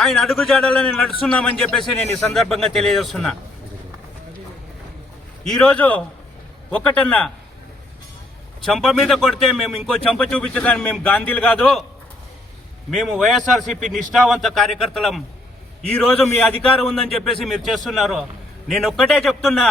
ఆయన అడుగుజాడలని నడుస్తున్నామని చెప్పేసి నేను ఈ సందర్భంగా తెలియజేస్తున్నా. ఈరోజు ఒకటన్నా చంప మీద కొడితే మేము ఇంకో చంప చూపించడానికి మేము గాంధీలు కాదు. మేము వైఎస్ఆర్సీపీ నిష్ఠావంత కార్యకర్తలం. ఈరోజు మీ అధికారం ఉందని చెప్పేసి మీరు చేస్తున్నారు. నేను ఒక్కటే చెప్తున్నా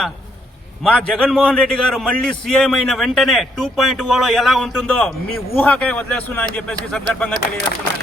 మా జగన్మోహన్ రెడ్డి గారు మళ్ళీ సీఎం అయిన వెంటనే టూ పాయింట్ ఓలో ఎలా ఉంటుందో మీ ఊహకే వదిలేస్తున్నా అని చెప్పేసి సందర్భంగా తెలియజేస్తున్నాను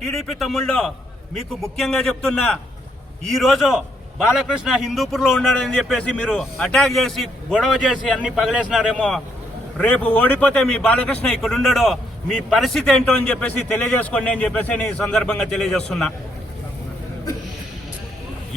టీడీపీ తమ్ముళ్ళో మీకు ముఖ్యంగా చెప్తున్నా ఈరోజు బాలకృష్ణ హిందూపూర్లో ఉన్నాడని చెప్పేసి మీరు అటాక్ చేసి గొడవ చేసి అన్ని పగలేసినారేమో. రేపు ఓడిపోతే మీ బాలకృష్ణ ఇక్కడ ఉండడో మీ పరిస్థితి ఏంటో అని చెప్పేసి తెలియజేసుకోండి అని చెప్పేసి నేను సందర్భంగా తెలియజేస్తున్నా.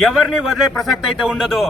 ఎవరిని వదిలే ప్రసక్తి అయితే ఉండదు.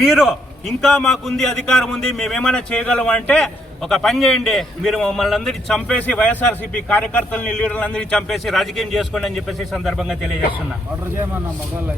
మీరు ఇంకా మాకుంది అధికారం ఉంది మేమేమైనా చేయగలం అంటే ఒక పని చేయండి. మీరు మమ్మల్ని అందరినీ చంపేసి వైఎస్ఆర్సీపీ కార్యకర్తలని లీడర్లందరినీ చంపేసి రాజకీయం చేసుకోండి అని చెప్పేసి సందర్భంగా తెలియజేస్తున్నా.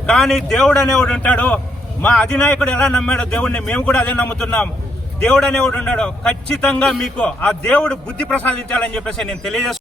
కానీ దేవుడు అనేవాడు ఉంటాడు. మా అధినాయకుడు ఎలా నమ్మాడో దేవుడిని మేము కూడా అదే నమ్ముతున్నాం. దేవుడు అనేవాడు ఉన్నాడు. ఖచ్చితంగా మీకు ఆ దేవుడు బుద్ధి ప్రసాదించాలని చెప్పేసి నేను తెలియజేస్తున్నాను